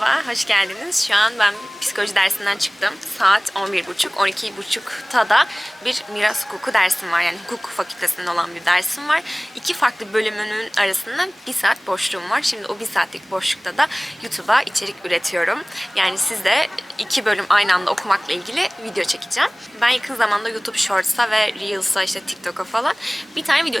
Merhaba, hoş geldiniz. Şu an ben psikoloji dersinden çıktım. Saat 11.30, 12.30'ta da bir miras hukuku dersim var. Yani hukuk fakültesinde olan bir dersim var. İki farklı bölümünün arasında bir saat boşluğum var. Şimdi o bir saatlik boşlukta da YouTube'a içerik üretiyorum. Yani siz de iki bölüm aynı anda okumakla ilgili video çekeceğim. Ben yakın zamanda YouTube Shorts'a ve Reels'a işte TikTok'a falan bir tane video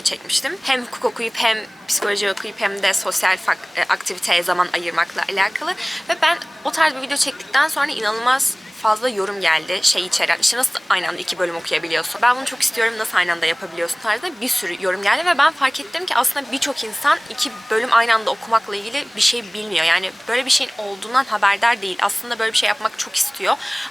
çekmiştim. Hem hukuk okuyup hem psikoloji okuyup hem de sosyal e, aktiviteye zaman ayırmakla alakalı. Ve ben o tarz bir video çektikten sonra inanılmaz fazla yorum geldi şey içeren. İşte nasıl aynı anda iki bölüm okuyabiliyorsun? Ben bunu çok istiyorum nasıl aynı anda yapabiliyorsun tarzında bir sürü yorum geldi ve ben fark ettim ki aslında birçok insan iki bölüm aynı anda okumakla ilgili bir şey bilmiyor. Yani böyle bir şeyin olduğundan haberdar değil. Aslında böyle bir şey yapmak çok istiyor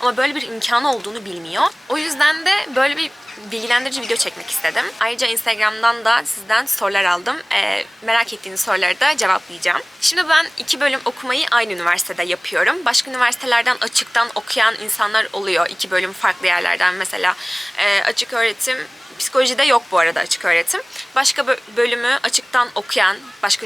ama böyle bir imkanı olduğunu bilmiyor. O yüzden de böyle bir bilgilendirici video çekmek istedim. Ayrıca Instagram'dan da sizden sorular aldım. Ee, merak ettiğiniz soruları da cevaplayacağım. Şimdi ben iki bölüm okumayı aynı üniversitede yapıyorum. Başka üniversitelerden açıktan okuyan insanlar oluyor. İki bölüm farklı yerlerden mesela e, açık öğretim Psikolojide yok bu arada açık öğretim. Başka bö- bölümü açıktan okuyan başka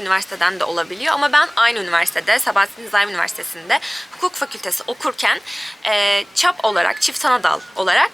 üniversiteden de olabiliyor. Ama ben aynı üniversitede, Sabahattin Nizami Üniversitesi'nde hukuk fakültesi okurken e, çap olarak, çift ana dal olarak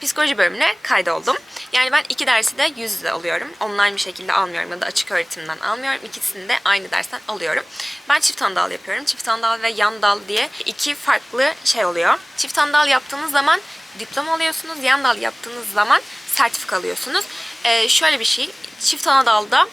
psikoloji bölümüne kaydoldum. Yani ben iki dersi de yüz yüze alıyorum. Online bir şekilde almıyorum ya da açık öğretimden almıyorum. İkisini de aynı dersten alıyorum. Ben çift andal yapıyorum. Çift andal ve yan dal diye iki farklı şey oluyor. Çift andal yaptığınız zaman diploma alıyorsunuz. Yan dal yaptığınız zaman sertifika alıyorsunuz. Ee, şöyle bir şey. Çift anadalda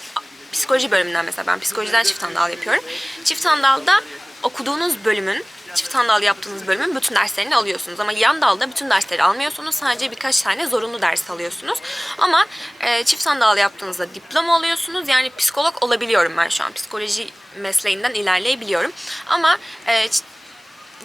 psikoloji bölümünden mesela ben psikolojiden çift andal yapıyorum. Çift andalda okuduğunuz bölümün çift andal yaptığınız bölümün bütün derslerini alıyorsunuz. Ama yan dalda bütün dersleri almıyorsunuz. Sadece birkaç tane zorunlu ders alıyorsunuz. Ama e, çift andal yaptığınızda diploma alıyorsunuz. Yani psikolog olabiliyorum ben şu an. Psikoloji mesleğinden ilerleyebiliyorum. Ama e,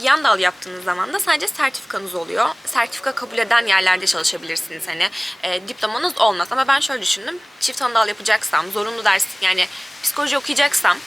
yan dal yaptığınız zaman da sadece sertifikanız oluyor. Sertifika kabul eden yerlerde çalışabilirsiniz hani. E, diplomanız olmaz ama ben şöyle düşündüm. Çift andal yapacaksam, zorunlu ders yani psikoloji okuyacaksam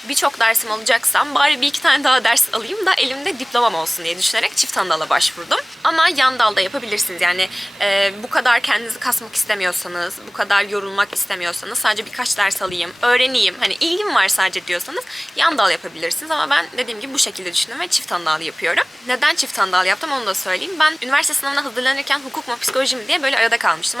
birçok dersim alacaksam bari bir iki tane daha ders alayım da elimde diplomam olsun diye düşünerek çift andala başvurdum. Ama yan dalda yapabilirsiniz. Yani e, bu kadar kendinizi kasmak istemiyorsanız, bu kadar yorulmak istemiyorsanız sadece birkaç ders alayım, öğreneyim. Hani ilgim var sadece diyorsanız yan dal yapabilirsiniz. Ama ben dediğim gibi bu şekilde düşündüm ve çift andal yapıyorum. Neden çift andal yaptım onu da söyleyeyim. Ben üniversite sınavına hazırlanırken hukuk mu psikoloji mi diye böyle arada kalmıştım.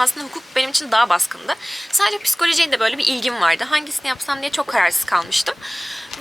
Aslında hukuk benim için daha baskındı. Sadece psikolojiye de böyle bir ilgim vardı. Hangisini yapsam diye çok kararsız kalmıştım.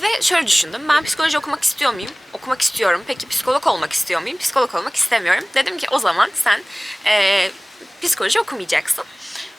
Ve şöyle düşündüm. Ben psikoloji okumak istiyor muyum? Okumak istiyorum. Peki psikolog olmak istiyor muyum? Psikolog olmak istemiyorum. Dedim ki o zaman sen eee, psikoloji okumayacaksın.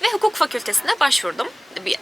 Ve hukuk fakültesine başvurdum.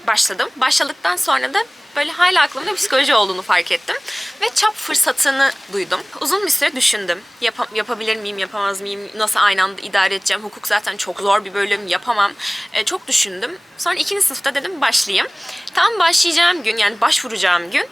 Başladım. Başladıktan sonra da böyle hala aklımda psikoloji olduğunu fark ettim. Ve çap fırsatını duydum. Uzun bir süre düşündüm. Yapa- yapabilir miyim, yapamaz mıyım? Nasıl aynı anda idare edeceğim? Hukuk zaten çok zor bir bölüm. Yapamam. E, çok düşündüm. Sonra ikinci sınıfta dedim başlayayım. Tam başlayacağım gün yani başvuracağım gün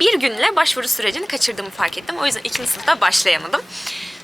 bir günle başvuru sürecini kaçırdığımı fark ettim. O yüzden ikinci sınıfta başlayamadım.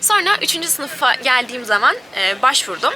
Sonra üçüncü sınıfa geldiğim zaman e, başvurdum.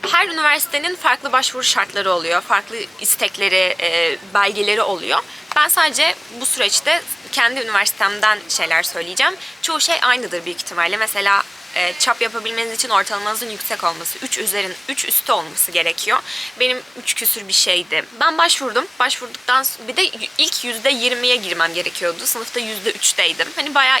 Her üniversitenin farklı başvuru şartları oluyor, farklı istekleri, e, belgeleri oluyor. Ben sadece bu süreçte kendi üniversitemden şeyler söyleyeceğim. Çoğu şey aynıdır büyük ihtimalle. Mesela e, çap yapabilmeniz için ortalamanızın yüksek olması, 3 üzerin 3 üstü olması gerekiyor. Benim 3 küsür bir şeydi. Ben başvurdum. Başvurduktan bir de ilk %20'ye girmem gerekiyordu. Sınıfta %3'teydim. Hani bayağı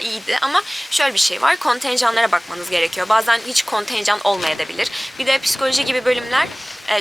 iyiydi ama şöyle bir şey var. Kontenjanlara bakmanız gerekiyor. Bazen hiç kontenjan olmayabilir. Bir de psikoloji gibi bölümler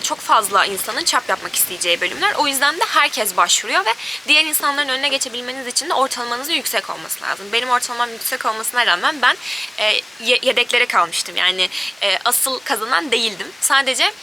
çok fazla insanın çap yapmak isteyeceği bölümler. O yüzden de herkes başvuruyor ve diğer insanların önüne geçebilmeniz için de ortalamanızın yüksek olması lazım. Benim ortalamam yüksek olmasına rağmen ben e, ye- yedeklere kalmıştım. Yani e, asıl kazanan değildim. Sadece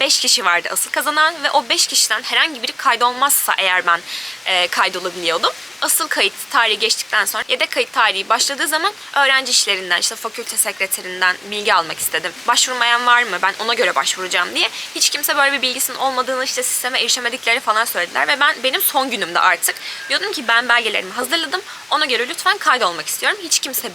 5 kişi vardı asıl kazanan ve o 5 kişiden herhangi biri kaydolmazsa eğer ben e, kaydolabiliyordum. Asıl kayıt tarihi geçtikten sonra yedek kayıt tarihi başladığı zaman öğrenci işlerinden işte fakülte sekreterinden bilgi almak istedim. Başvurmayan var mı? Ben ona göre başvuracağım diye. Hiç kimse böyle bir bilgisinin olmadığını işte sisteme erişemediklerini falan söylediler ve ben benim son günümde artık diyordum ki ben belgelerimi hazırladım. Ona göre lütfen kaydolmak istiyorum. Hiç kimse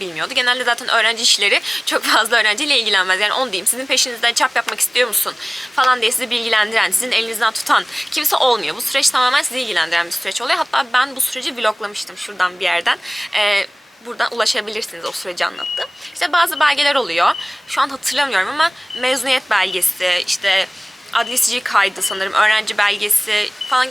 bilmiyordu. Genelde zaten öğrenci işleri çok fazla öğrenciyle ilgilenmez. Yani onu diyeyim sizin peşinizden çap yapmak istiyor musun falan diye sizi bilgilendiren, sizin elinizden tutan kimse olmuyor. Bu süreç tamamen sizi ilgilendiren bir süreç oluyor. Hatta ben bu süreci vloglamıştım şuradan bir yerden. Ee, buradan ulaşabilirsiniz o süreci anlattı. İşte bazı belgeler oluyor. Şu an hatırlamıyorum ama mezuniyet belgesi, işte adli sicil kaydı sanırım, öğrenci belgesi falan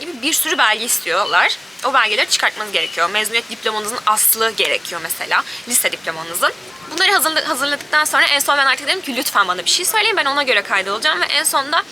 gibi bir sürü belge istiyorlar. O belgeleri çıkartmanız gerekiyor. Mezuniyet diplomanızın aslı gerekiyor mesela. Lise diplomanızın. Bunları hazırla- hazırladıktan sonra en son ben artık dedim ki lütfen bana bir şey söyleyin ben ona göre kaydolacağım ve en sonunda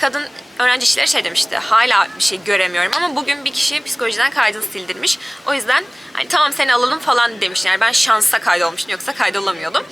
kadın öğrenci işleri şey demişti hala bir şey göremiyorum ama bugün bir kişi psikolojiden kaydını sildirmiş. O yüzden hani tamam seni alalım falan demiş. Yani ben şansa kaydolmuştum yoksa kaydolamıyordum.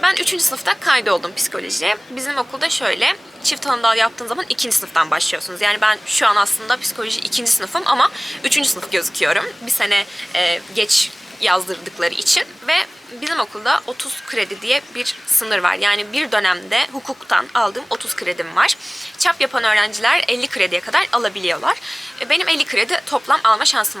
Ben 3. sınıfta kaydoldum psikolojiye. Bizim okulda şöyle çift tanımdal yaptığın zaman ikinci sınıftan başlıyorsunuz. Yani ben şu an aslında psikoloji ikinci sınıfım ama üçüncü sınıf gözüküyorum. Bir sene e, geç yazdırdıkları için ve bizim okulda 30 kredi diye bir sınır var. Yani bir dönemde hukuktan aldığım 30 kredim var. Çap yapan öğrenciler 50 krediye kadar alabiliyorlar. E, Benim 50 kredi toplam alma şansım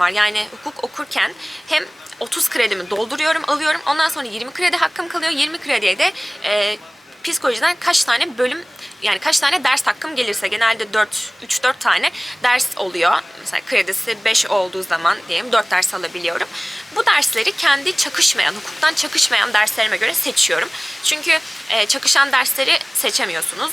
var. Yani hukuk okurken hem 30 kredimi dolduruyorum, alıyorum. Ondan sonra 20 kredi hakkım kalıyor. 20 krediye de e, psikolojiden kaç tane bölüm yani kaç tane ders hakkım gelirse genelde 4 3 4 tane ders oluyor. Mesela kredisi 5 olduğu zaman diyelim 4 ders alabiliyorum. Bu dersleri kendi çakışmayan, hukuktan çakışmayan derslerime göre seçiyorum. Çünkü e, çakışan dersleri seçemiyorsunuz.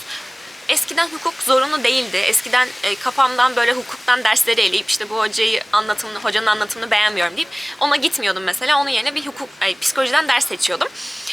Eskiden hukuk zorunlu değildi. Eskiden e, kafamdan böyle hukuktan dersleri eleyip işte bu hocayı anlatımını, hocanın anlatımını beğenmiyorum deyip ona gitmiyordum mesela. Onun yerine bir hukuk, ay, psikolojiden ders seçiyordum.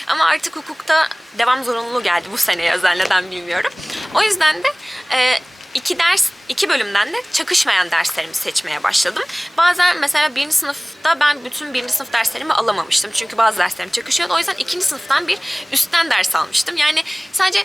Ama artık hukukta devam zorunluluğu geldi bu seneye özel neden bilmiyorum. O yüzden de e, iki ders, iki bölümden de çakışmayan derslerimi seçmeye başladım. Bazen mesela birinci sınıfta ben bütün birinci sınıf derslerimi alamamıştım. Çünkü bazı derslerim çakışıyordu. O yüzden ikinci sınıftan bir üstten ders almıştım. Yani sadece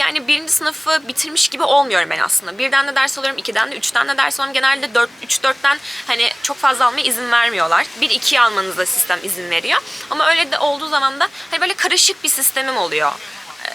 yani birinci sınıfı bitirmiş gibi olmuyorum ben aslında. Birden de ders alıyorum, ikiden de, üçten de ders alıyorum. Genelde 4, 3, 4'ten hani çok fazla almaya izin vermiyorlar. Bir, ikiyi almanıza sistem izin veriyor. Ama öyle de olduğu zaman da hani böyle karışık bir sistemim oluyor.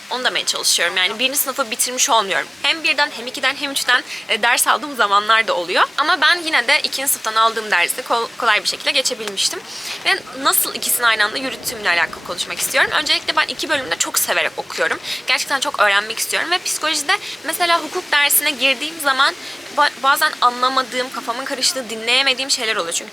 Onu demeye çalışıyorum. Yani birinci sınıfı bitirmiş olmuyorum. Hem birden hem ikiden hem üçten e, ders aldığım zamanlar da oluyor. Ama ben yine de ikinci sınıftan aldığım dersi kol- kolay bir şekilde geçebilmiştim. Ve nasıl ikisini aynı anda yürüttüğümle alakalı konuşmak istiyorum. Öncelikle ben iki bölümde çok severek okuyorum. Gerçekten çok öğrenmek istiyorum ve psikolojide mesela hukuk dersine girdiğim zaman ba- bazen anlamadığım, kafamın karıştığı, dinleyemediğim şeyler oluyor. Çünkü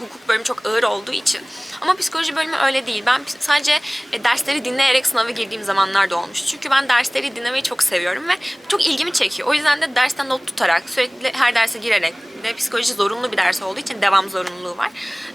hukuk bölümü çok ağır olduğu için. Ama psikoloji bölümü öyle değil. Ben sadece e, dersleri dinleyerek sınava girdiğim zamanlar da olmuş. Çünkü ben dersleri dinlemeyi çok seviyorum ve çok ilgimi çekiyor. O yüzden de dersten not tutarak, sürekli her derse girerek ve psikoloji zorunlu bir ders olduğu için devam zorunluluğu var.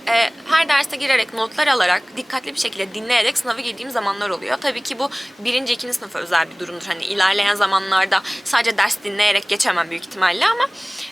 E, her derste girerek, notlar alarak, dikkatli bir şekilde dinleyerek sınava girdiğim zamanlar oluyor. Tabii ki bu birinci, ikinci sınıfa özel bir durumdur. Hani ilerleyen zamanlarda sadece ders dinleyerek geçemem büyük ihtimalle ama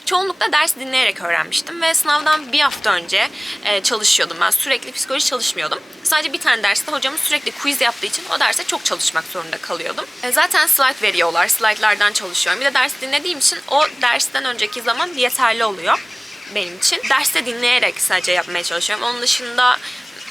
çoğunlukla ders dinleyerek öğrenmiştim ve sınavdan bir hafta önce e, çalışıyordum. Ben sürekli psikoloji çalışmıyordum. Sadece bir tane derste hocamız sürekli quiz yaptığı için o derse çok çalışmak zorunda kalıyordum. E, zaten slide veriyorlar. Slaytlardan çalışıyorum. Bir de ders dinlediğim için o dersten önceki zaman yeterli oluyor benim için. Derste dinleyerek sadece yapmaya çalışıyorum. Onun dışında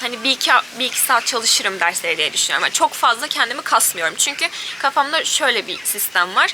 hani bir iki, bir iki saat çalışırım dersleri diye düşünüyorum. Yani çok fazla kendimi kasmıyorum. Çünkü kafamda şöyle bir sistem var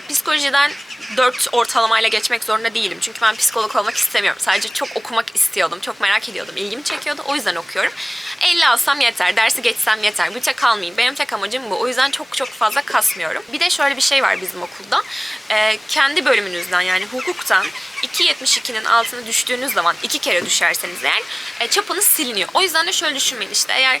psikolojiden 4 ortalamayla geçmek zorunda değilim. Çünkü ben psikolog olmak istemiyorum. Sadece çok okumak istiyordum. Çok merak ediyordum. İlgimi çekiyordu. O yüzden okuyorum. 50 alsam yeter. Dersi geçsem yeter. Büte kalmayayım. Benim tek amacım bu. O yüzden çok çok fazla kasmıyorum. Bir de şöyle bir şey var bizim okulda. Ee, kendi bölümünüzden yani hukuktan 2.72'nin altına düştüğünüz zaman iki kere düşerseniz eğer e, çapınız siliniyor. O yüzden de şöyle düşünmeyin işte eğer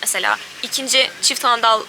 mesela ikinci çift anadal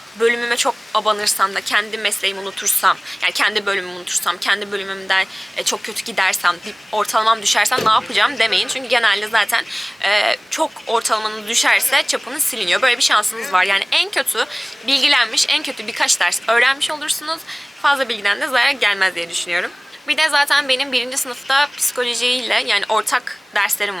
bölümüme çok abanırsam da kendi mesleğimi unutursam, yani kendi bölümümü unutursam, kendi bölümümden e, çok kötü gidersem, ortalamam düşersem ne yapacağım demeyin. Çünkü genelde zaten e, çok ortalamanız düşerse çapınız siliniyor. Böyle bir şansınız var. Yani en kötü bilgilenmiş, en kötü birkaç ders öğrenmiş olursunuz. Fazla bilgiden de zarar gelmez diye düşünüyorum. Bir de zaten benim birinci sınıfta psikolojiyle yani ortak derslerim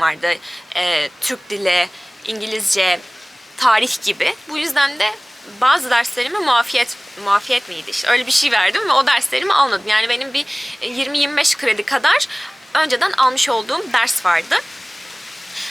vardı. E, Türk dili, İngilizce, tarih gibi. Bu yüzden de bazı derslerimi muafiyet muafiyet miydi işte öyle bir şey verdim ve o derslerimi almadım. Yani benim bir 20-25 kredi kadar önceden almış olduğum ders vardı.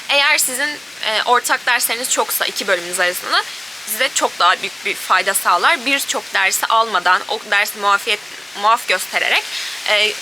Eğer sizin e, ortak dersleriniz çoksa iki bölümünüz arasında size çok daha büyük bir fayda sağlar. Birçok dersi almadan o dersi muafiyet muaf göstererek e,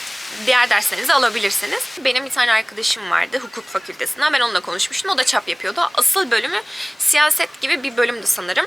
diğer derslerinizi alabilirsiniz. Benim bir tane arkadaşım vardı hukuk fakültesinden. Ben onunla konuşmuştum. O da çap yapıyordu. Asıl bölümü siyaset gibi bir bölümdü sanırım.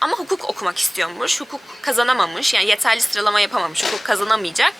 Ama hukuk okumak istiyormuş. Hukuk kazanamamış. Yani yeterli sıralama yapamamış. Hukuk kazanamayacak.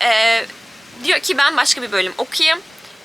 Ee, diyor ki ben başka bir bölüm okuyayım.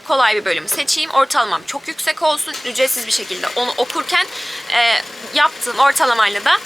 Kolay bir bölümü seçeyim. Ortalamam çok yüksek olsun. Ücretsiz bir şekilde onu okurken e, yaptığım ortalamayla da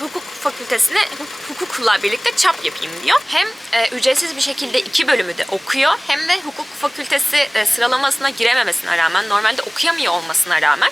hukuk fakültesine hukuk- hukukla birlikte çap yapayım diyor. Hem e, ücretsiz bir şekilde iki bölümü de okuyor hem de hukuk fakültesi e, sıralamasına girememesine rağmen normalde okuyamıyor olmasına rağmen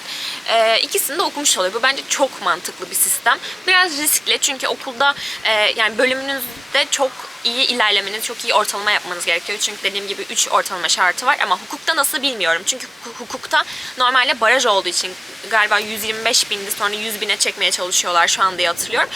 e, ikisini de okumuş oluyor. Bu bence çok mantıklı bir sistem. Biraz riskli çünkü okulda e, yani bölümünüzde çok iyi ilerlemeniz, çok iyi ortalama yapmanız gerekiyor. Çünkü dediğim gibi 3 ortalama şartı var ama hukukta nasıl bilmiyorum. Çünkü hukuk- hukukta normalde baraj olduğu için galiba 125 bindi sonra 100 bine çekmeye çalışıyorlar şu anda diye hatırlıyorum.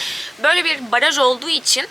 Böyle bir baraj olduğu için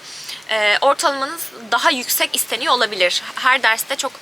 e, ortalamanız daha yüksek isteniyor olabilir. Her derste çok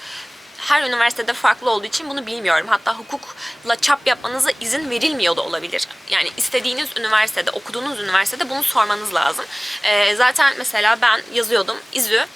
her üniversitede farklı olduğu için bunu bilmiyorum. Hatta hukukla çap yapmanıza izin verilmiyor da olabilir. Yani istediğiniz üniversitede, okuduğunuz üniversitede bunu sormanız lazım. Ee, zaten mesela ben yazıyordum İZÜ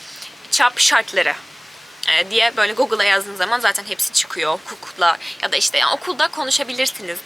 çap şartları e, diye böyle Google'a yazdığınız zaman zaten hepsi çıkıyor hukukla ya da işte yani okulda konuşabilirsiniz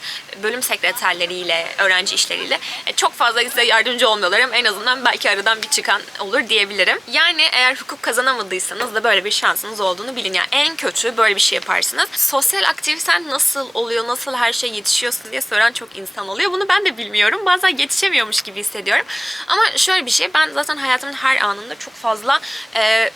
bölüm sekreterleriyle, öğrenci işleriyle. E, çok fazla size yardımcı olmuyorlar ama en azından belki aradan bir çıkan olur diyebilirim. Yani eğer hukuk kazanamadıysanız da böyle bir şansınız olduğunu bilin. Yani en kötü böyle bir şey yaparsınız. Sosyal aktiviten nasıl oluyor, nasıl her şey yetişiyorsun diye soran çok insan oluyor. Bunu ben de bilmiyorum. Bazen yetişemiyormuş gibi hissediyorum. Ama şöyle bir şey, ben zaten hayatımın her anında çok fazla e,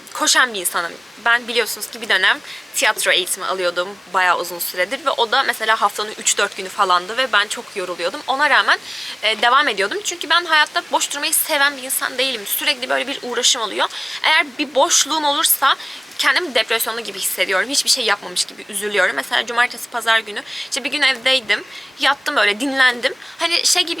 koşan bir insanım. Ben biliyorsunuz ki bir dönem tiyatro eğitimi alıyordum bayağı uzun süredir ve o da mesela haftanın 3-4 günü falandı ve ben çok yoruluyordum. Ona rağmen e, devam ediyordum. Çünkü ben hayatta boş durmayı seven bir insan değilim. Sürekli böyle bir uğraşım oluyor. Eğer bir boşluğum olursa kendimi depresyonlu gibi hissediyorum. Hiçbir şey yapmamış gibi üzülüyorum. Mesela cumartesi pazar günü işte bir gün evdeydim. Yattım böyle dinlendim. Hani şey gibi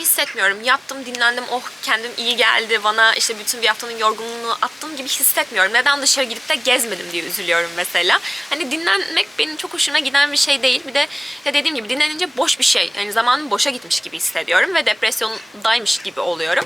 hissetmiyorum. Yattım dinlendim. Oh kendim iyi geldi. Bana işte bütün bir haftanın yorgunluğunu attım gibi hissetmiyorum. Neden dışarı gidip de gezmedim diye üzülüyorum mesela. Hani dinlenmek benim çok hoşuma giden bir şey değil. Bir de ya dediğim gibi dinlenince boş bir şey. Yani zamanım boşa gitmiş gibi hissediyorum ve depresyondaymış gibi oluyorum.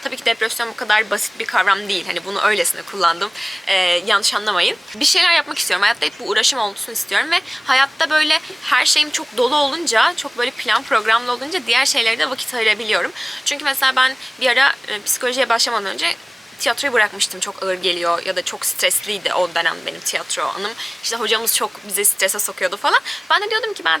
Tabii ki depresyon bu kadar basit bir kavram değil. Hani bunu öylesine kullandım. Ee, yanlış anlamayın. Bir şeyler yapmak istiyorum. Hayatta hep bu uğraşım olsun istiyorum ve hayatta böyle her şeyim çok dolu olunca, çok böyle plan programlı olunca diğer şeylere de vakit ayırabiliyorum. Çünkü mesela ben bir ara e, psikolojiye başlamadan önce tiyatroyu bırakmıştım. Çok ağır geliyor ya da çok stresliydi o dönem benim tiyatro anım. İşte hocamız çok bizi strese sokuyordu falan. Ben de diyordum ki ben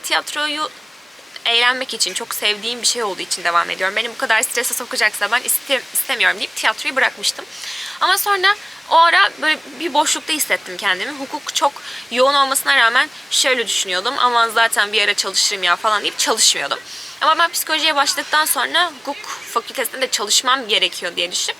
tiyatroyu eğlenmek için, çok sevdiğim bir şey olduğu için devam ediyorum. Beni bu kadar strese sokacaksa ben iste- istemiyorum deyip tiyatroyu bırakmıştım. Ama sonra o ara böyle bir boşlukta hissettim kendimi. Hukuk çok yoğun olmasına rağmen şöyle düşünüyordum. Aman zaten bir ara çalışırım ya falan deyip çalışmıyordum. Ama ben psikolojiye başladıktan sonra hukuk fakültesinde de çalışmam gerekiyor diye düşünüp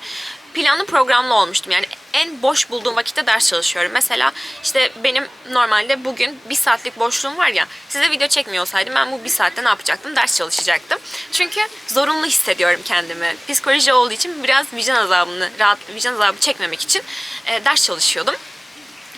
planlı programlı olmuştum. Yani en boş bulduğum vakitte ders çalışıyorum. Mesela işte benim normalde bugün bir saatlik boşluğum var ya size video çekmiyor olsaydım ben bu bir saatte ne yapacaktım? Ders çalışacaktım. Çünkü zorunlu hissediyorum kendimi. Psikoloji olduğu için biraz vicdan azabını, rahat vicdan azabı çekmemek için e, ders çalışıyordum.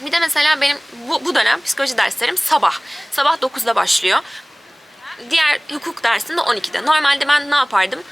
Bir de mesela benim bu, bu dönem psikoloji derslerim sabah. Sabah 9'da başlıyor. Diğer hukuk dersinde 12'de. Normalde ben ne yapardım?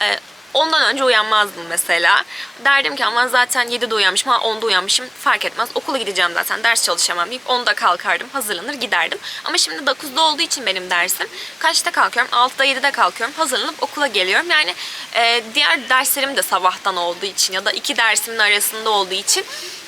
Ee, ondan önce uyanmazdım mesela. Derdim ki ama zaten 7'de uyanmışım, ha 10'da uyanmışım fark etmez. Okula gideceğim zaten ders çalışamam deyip 10'da kalkardım, hazırlanır giderdim. Ama şimdi 9'da olduğu için benim dersim. Kaçta kalkıyorum? 6'da 7'de kalkıyorum. Hazırlanıp okula geliyorum. Yani e, diğer derslerim de sabahtan olduğu için ya da iki dersimin arasında olduğu için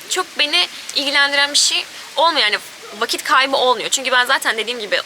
çok beni ilgilendiren bir şey olmuyor. Yani vakit kaybı olmuyor. Çünkü ben zaten dediğim gibi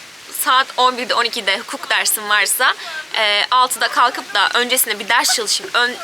saat 11'de 12'de hukuk dersim varsa e, 6'da kalkıp da öncesinde bir ders çalışayım, ön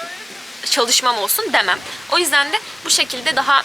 çalışmam olsun demem. O yüzden de bu şekilde daha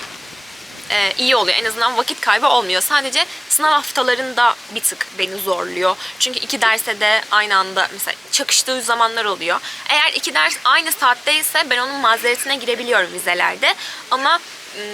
e, iyi oluyor. En azından vakit kaybı olmuyor. Sadece sınav haftalarında bir tık beni zorluyor. Çünkü iki derse de aynı anda mesela çakıştığı zamanlar oluyor. Eğer iki ders aynı saatteyse ben onun mazeretine girebiliyorum vizelerde. Ama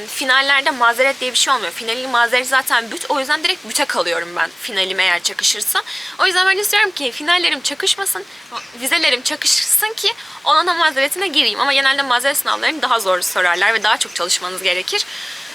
finallerde mazeret diye bir şey olmuyor. Finalin mazereti zaten büt. O yüzden direkt büte kalıyorum ben finalim eğer çakışırsa. O yüzden ben istiyorum ki finallerim çakışmasın, vizelerim çakışsın ki onun mazeretine gireyim. Ama genelde mazeret sınavlarını daha zor sorarlar ve daha çok çalışmanız gerekir.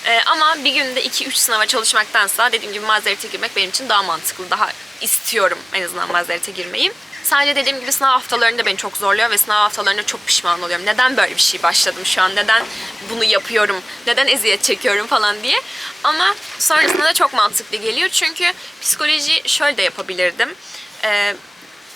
Ee, ama bir günde 2-3 sınava çalışmaktansa dediğim gibi mazerete girmek benim için daha mantıklı. Daha istiyorum en azından mazerete girmeyi. Sadece dediğim gibi sınav haftalarında beni çok zorluyor ve sınav haftalarında çok pişman oluyorum. Neden böyle bir şey başladım şu an? Neden bunu yapıyorum? Neden eziyet çekiyorum falan diye. Ama sonrasında da çok mantıklı geliyor. Çünkü psikoloji şöyle de yapabilirdim. Ee,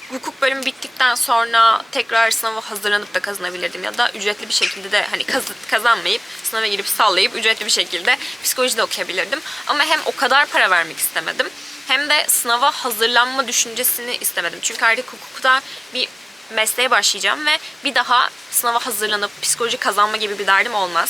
hukuk bölümü bittikten sonra tekrar sınava hazırlanıp da kazanabilirdim ya da ücretli bir şekilde de hani kaz- kazanmayıp sınava girip sallayıp ücretli bir şekilde psikoloji de okuyabilirdim. Ama hem o kadar para vermek istemedim hem de sınava hazırlanma düşüncesini istemedim. Çünkü artık hukukta bir mesleğe başlayacağım ve bir daha sınava hazırlanıp psikoloji kazanma gibi bir derdim olmaz.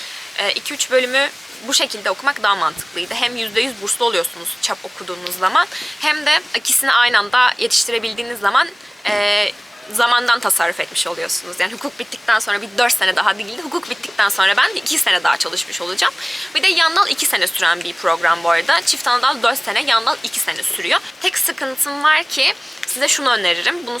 2-3 bölümü bu şekilde okumak daha mantıklıydı. Hem %100 burslu oluyorsunuz çap okuduğunuz zaman hem de ikisini aynı anda yetiştirebildiğiniz zaman e, zamandan tasarruf etmiş oluyorsunuz. Yani hukuk bittikten sonra bir 4 sene daha değil de hukuk bittikten sonra ben de 2 sene daha çalışmış olacağım. Bir de yan dal 2 sene süren bir program bu arada. Çift ana dal 4 sene, yan dal 2 sene sürüyor. Tek sıkıntım var ki size şunu öneririm. Bunu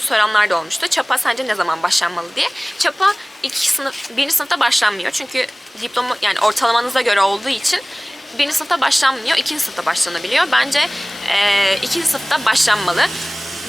soranlar da olmuştu. Çapa sence ne zaman başlanmalı diye. Çapa iki sınıf, birinci sınıfta başlanmıyor. Çünkü diploma yani ortalamanıza göre olduğu için birinci sınıfta başlanmıyor, ikinci sınıfta başlanabiliyor. Bence e, ikinci sınıfta başlanmalı.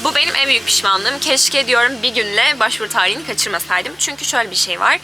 Bu benim en büyük pişmanlığım. Keşke diyorum bir günle başvuru tarihini kaçırmasaydım. Çünkü şöyle bir şey var.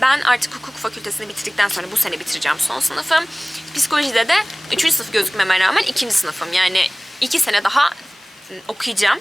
Ben artık hukuk fakültesini bitirdikten sonra bu sene bitireceğim son sınıfım. Psikolojide de 3. sınıf gözükmeme rağmen 2. sınıfım. Yani 2 sene daha okuyacağım.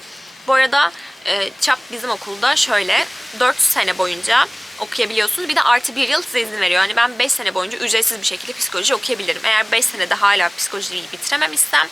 Bu arada e, çap bizim okulda şöyle 4 sene boyunca okuyabiliyorsunuz. Bir de artı bir yıl size izin veriyor. Yani ben 5 sene boyunca ücretsiz bir şekilde psikoloji okuyabilirim. Eğer 5 senede hala psikolojiyi bitirememişsem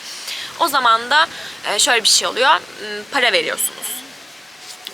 o zaman da e, şöyle bir şey oluyor. M, Para veriyorsunuz.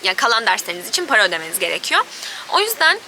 Yani kalan dersleriniz için para ödemeniz gerekiyor. O yüzden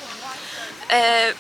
e,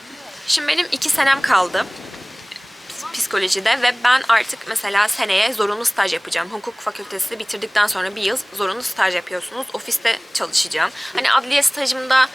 şimdi benim 2 senem kaldı psikolojide ve ben artık mesela seneye zorunlu staj yapacağım. Hukuk fakültesi bitirdikten sonra bir yıl zorunlu staj yapıyorsunuz. Ofiste çalışacağım. Hani adliye stajımda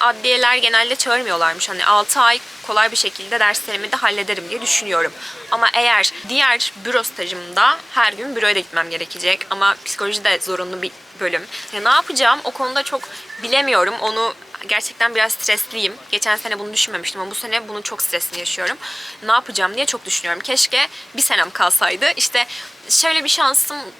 adliyeler genelde çağırmıyorlarmış. Hani 6 ay kolay bir şekilde derslerimi de hallederim diye düşünüyorum. Ama eğer diğer büro stajımda her gün büroya da gitmem gerekecek. Ama psikoloji de zorunlu bir bölüm. Ya ne yapacağım o konuda çok bilemiyorum. Onu gerçekten biraz stresliyim. Geçen sene bunu düşünmemiştim ama bu sene bunu çok stresli yaşıyorum. Ne yapacağım diye çok düşünüyorum. Keşke bir senem kalsaydı. İşte şöyle bir şansım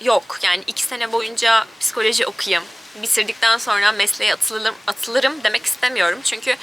yok. Yani iki sene boyunca psikoloji okuyayım. Bitirdikten sonra mesleğe atılırım, atılırım demek istemiyorum. Çünkü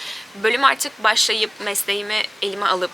bölüm artık başlayıp mesleğimi elime alıp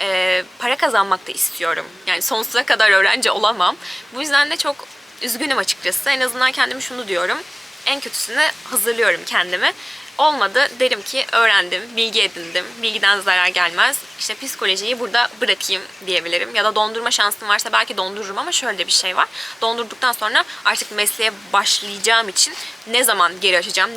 e, para kazanmak da istiyorum. Yani sonsuza kadar öğrenci olamam. Bu yüzden de çok üzgünüm açıkçası. En azından kendime şunu diyorum. En kötüsüne hazırlıyorum kendimi. Olmadı derim ki öğrendim, bilgi edindim, bilgiden zarar gelmez. İşte psikolojiyi burada bırakayım diyebilirim. Ya da dondurma şansım varsa belki dondururum ama şöyle bir şey var. Dondurduktan sonra artık mesleğe başlayacağım için ne zaman geri açacağım,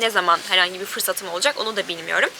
ne zaman herhangi bir fırsatım olacak onu da bilmiyorum.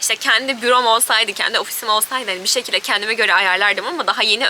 İşte kendi bürom olsaydı, kendi ofisim olsaydı hani bir şekilde kendime göre ayarlardım ama daha yeni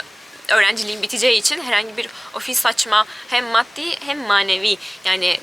öğrenciliğim biteceği için herhangi bir ofis açma hem maddi hem manevi yani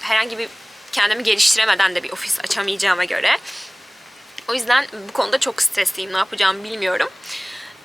herhangi bir kendimi geliştiremeden de bir ofis açamayacağıma göre. O yüzden bu konuda çok stresliyim. Ne yapacağımı bilmiyorum.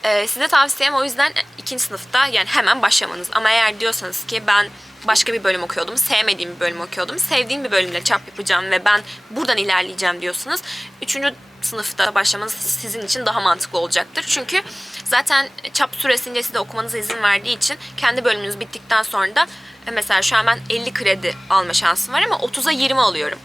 Ee, size tavsiyem o yüzden ikinci sınıfta yani hemen başlamanız. Ama eğer diyorsanız ki ben başka bir bölüm okuyordum, sevmediğim bir bölüm okuyordum, sevdiğim bir bölümle çap yapacağım ve ben buradan ilerleyeceğim diyorsanız üçüncü sınıfta başlamanız sizin için daha mantıklı olacaktır. Çünkü zaten çap süresince size okumanıza izin verdiği için kendi bölümünüz bittikten sonra da mesela şu an ben 50 kredi alma şansım var ama 30'a 20 alıyorum.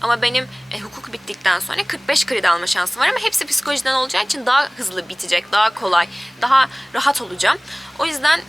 Ama benim e, hukuk bittikten sonra 45 kredi alma şansım var ama hepsi psikolojiden olacağı için daha hızlı bitecek, daha kolay, daha rahat olacağım. O yüzden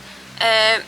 e,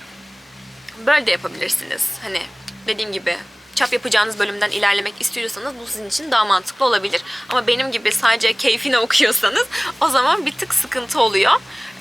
böyle de yapabilirsiniz. Hani dediğim gibi çap yapacağınız bölümden ilerlemek istiyorsanız bu sizin için daha mantıklı olabilir. Ama benim gibi sadece keyfine okuyorsanız o zaman bir tık sıkıntı oluyor.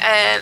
Ee,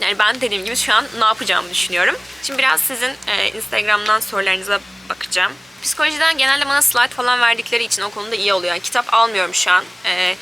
yani ben dediğim gibi şu an ne yapacağımı düşünüyorum. Şimdi biraz sizin e, Instagram'dan sorularınıza bakacağım. Psikolojiden genelde bana slide falan verdikleri için o konuda iyi oluyor. Yani kitap almıyorum şu an. E,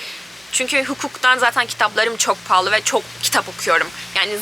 çünkü hukuktan zaten kitaplarım çok pahalı ve çok kitap okuyorum. Yani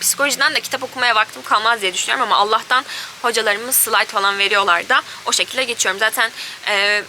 psikolojiden de kitap okumaya vaktim kalmaz diye düşünüyorum ama Allah'tan hocalarımız slide falan veriyorlar da o şekilde geçiyorum. Zaten e,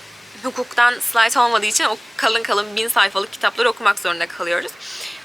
hukuktan slide olmadığı için o kalın kalın bin sayfalık kitapları okumak zorunda kalıyoruz.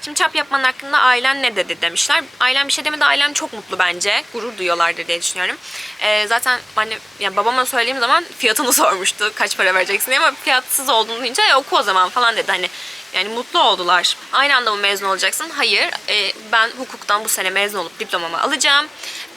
Şimdi çap yapman hakkında ailen ne dedi demişler. Ailem bir şey demedi. Ailem çok mutlu bence. Gurur duyuyorlardır diye düşünüyorum. Ee, zaten anne, yani babama söylediğim zaman fiyatını sormuştu. Kaç para vereceksin diye ama fiyatsız olduğunu deyince e, oku o zaman falan dedi. Hani yani mutlu oldular. Aynı anda mı mezun olacaksın? Hayır. Ee, ben hukuktan bu sene mezun olup diplomamı alacağım.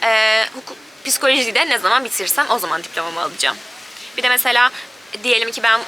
Ee, hukuk, psikolojiyi de ne zaman bitirirsem o zaman diplomamı alacağım. Bir de mesela diyelim ki ben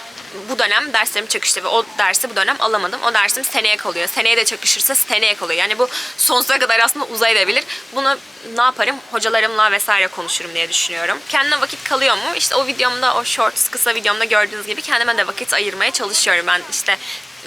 bu dönem derslerim çakıştı ve o dersi bu dönem alamadım. O dersim seneye kalıyor. Seneye de çakışırsa seneye kalıyor. Yani bu sonsuza kadar aslında uzayabilir. Bunu ne yaparım? Hocalarımla vesaire konuşurum diye düşünüyorum. Kendime vakit kalıyor mu? İşte o videomda, o shorts, kısa videomda gördüğünüz gibi kendime de vakit ayırmaya çalışıyorum. Ben işte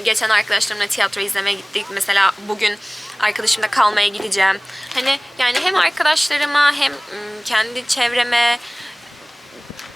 geçen arkadaşlarımla tiyatro izlemeye gittik. Mesela bugün arkadaşımla kalmaya gideceğim. Hani yani hem arkadaşlarıma hem kendi çevreme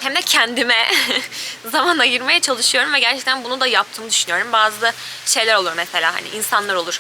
hem de kendime zaman ayırmaya çalışıyorum ve gerçekten bunu da yaptığımı düşünüyorum. Bazı şeyler olur mesela hani insanlar olur.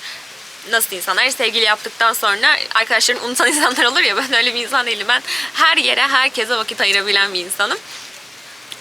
Nasıl insanlar? Sevgili yaptıktan sonra arkadaşlarını unutan insanlar olur ya ben öyle bir insan değilim. Ben her yere herkese vakit ayırabilen bir insanım.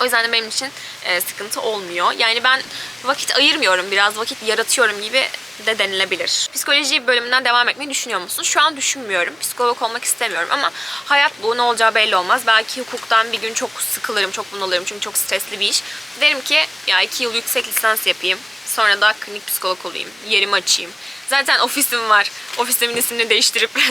O yüzden de benim için e, sıkıntı olmuyor. Yani ben vakit ayırmıyorum, biraz vakit yaratıyorum gibi de denilebilir. Psikoloji bölümünden devam etmeyi düşünüyor musun? Şu an düşünmüyorum. Psikolog olmak istemiyorum ama hayat bu. Ne olacağı belli olmaz. Belki hukuktan bir gün çok sıkılırım, çok bunalırım çünkü çok stresli bir iş. Derim ki ya iki yıl yüksek lisans yapayım. Sonra da klinik psikolog olayım. Yerimi açayım. Zaten ofisim var. Ofisimin ismini değiştirip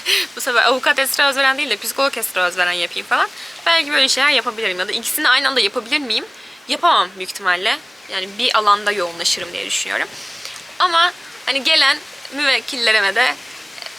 bu sefer avukat Esra Özveren değil de psikolog Esra Özveren yapayım falan. Belki böyle şeyler yapabilirim ya da ikisini aynı anda yapabilir miyim? Yapamam büyük ihtimalle. Yani bir alanda yoğunlaşırım diye düşünüyorum. Ama hani gelen müvekkillerime de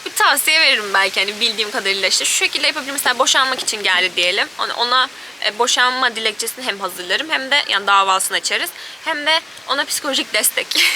bir tavsiye veririm belki hani bildiğim kadarıyla işte şu şekilde yapabilirim. Mesela boşanmak için geldi diyelim. Ona, ona e, boşanma dilekçesini hem hazırlarım hem de yani davasını açarız. Hem de ona psikolojik destek.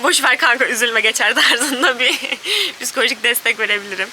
Boş ver kanka üzülme geçer tarzında bir psikolojik destek verebilirim.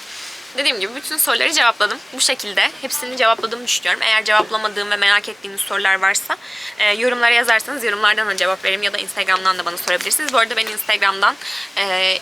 Dediğim gibi bütün soruları cevapladım. Bu şekilde hepsini cevapladığımı düşünüyorum. Eğer cevaplamadığım ve merak ettiğiniz sorular varsa e, yorumlara yazarsanız yorumlardan da cevap veririm ya da Instagram'dan da bana sorabilirsiniz. Bu arada beni Instagram'dan e,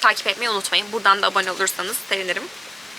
takip etmeyi unutmayın. Buradan da abone olursanız sevinirim.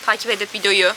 Takip edip videoyu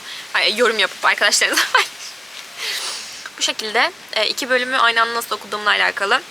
yorum yapıp arkadaşlarınıza. Bu şekilde e, iki bölümü aynı anda nasıl okuduğumla alakalı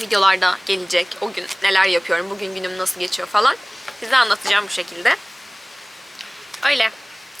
videolarda gelecek. O gün neler yapıyorum, bugün günüm nasıl geçiyor falan. Size anlatacağım bu şekilde. Öyle.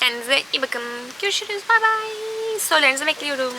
Kendinize iyi bakın. Görüşürüz. Bay bay. Sorularınızı bekliyorum.